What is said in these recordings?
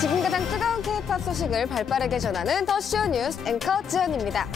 지금 가장 뜨거운 K-팝 소식을 발빠르게 전하는 더쇼 뉴스 앵커 지연입니다.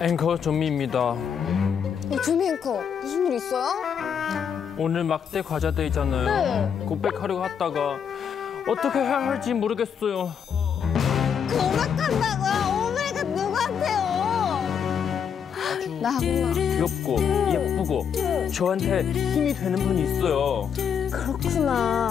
앵커 전미입니다. 어, 조미 앵커, 무슨 일 있어요? 오늘 막대 과자데이잖아요. 고백하려고 했다가 어떻게 해야 할지 모르겠어요. 고백한다고요? 오메가 누구한테요? 나 귀엽고 예쁘고 저한테 힘이 되는 분이 있어요. 그렇구나.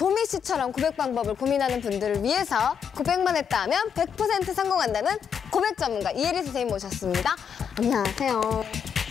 조미 씨처럼 고백 방법을 고민하는 분들을 위해서 고백만 했다 하면 100% 성공한다는 고백 전문가 이혜리 선생님 모셨습니다. 안녕하세요.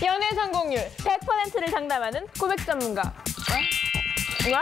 연애 성공률 100%를 상담하는 고백 전문가. 어? 와?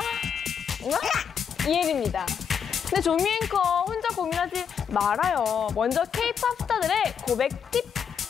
와? 이혜리입니다. 근데 조미 앵커 혼자 고민하지 말아요. 먼저 K-팝 스타들의 고백 팁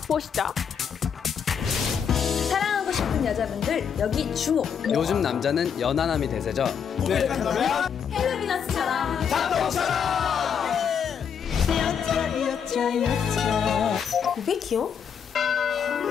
보시죠. 싶은 여자분들 여기 주목 요즘 남자는 연하남이 대세죠. 헬로비너스처럼 고백이요?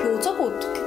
여자가 어떻게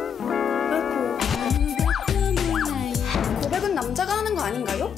고백은 남자가 하는 거 아닌가요?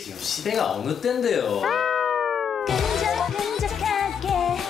지금 시대가 어느 때인데요. 끈적끈적하게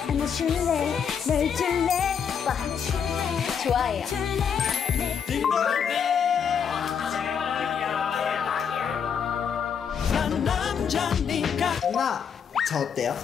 안아줄래 널 줄래 좋아해요 누나 저 어때요?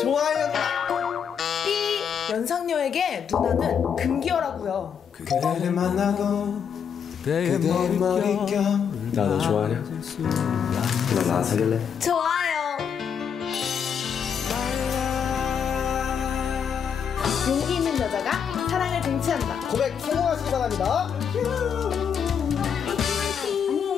좋아요 이 연상녀에게 누나는 금기어라고요. 그대를 만나고 그대의 머릿결 나너 좋아하냐? 너나 사귈래? 좋아요 용기 여자가 사랑을 쟁취한다 고백 성공하시기 바랍니다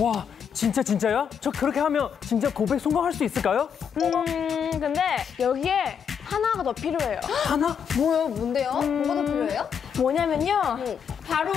와 진짜 진짜요? 저 그렇게 하면 진짜 고백 성공할 수 있을까요? 음, 근데 여기에 하나가 더 필요해요. 하나? 뭐요? 뭔데요? 뭐가 더 필요해요? 뭐냐면요. 응. 바로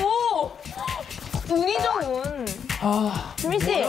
운이죠, 운. 아 조미 씨, 뭐야?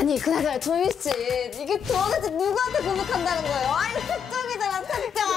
아니 그나저나 조미 씨 이게 도대체 누구한테 고백한다는 거예요? 아니 특정이잖아 특정.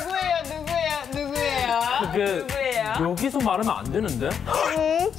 누구예요, 누구예요, 누구예요? 그게 누구예요? 여기서 말하면 안 되는데? 응?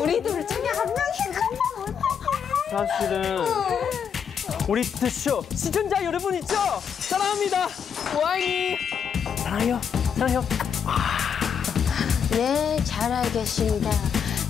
우리 둘 중에 한 명이 그만 못하게. 사실은 우리 드쇼 시청자 여러분 있죠? 사랑합니다. 와이 사랑해요. 사랑해요. 네, 잘 알겠습니다.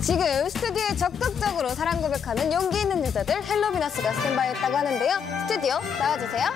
지금 스튜디오에 적극적으로 사랑 고백하는 용기 있는 여자들 헬로비너스가 스탠바이 했다고 하는데요. 스튜디오 나와주세요.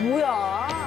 뭐야.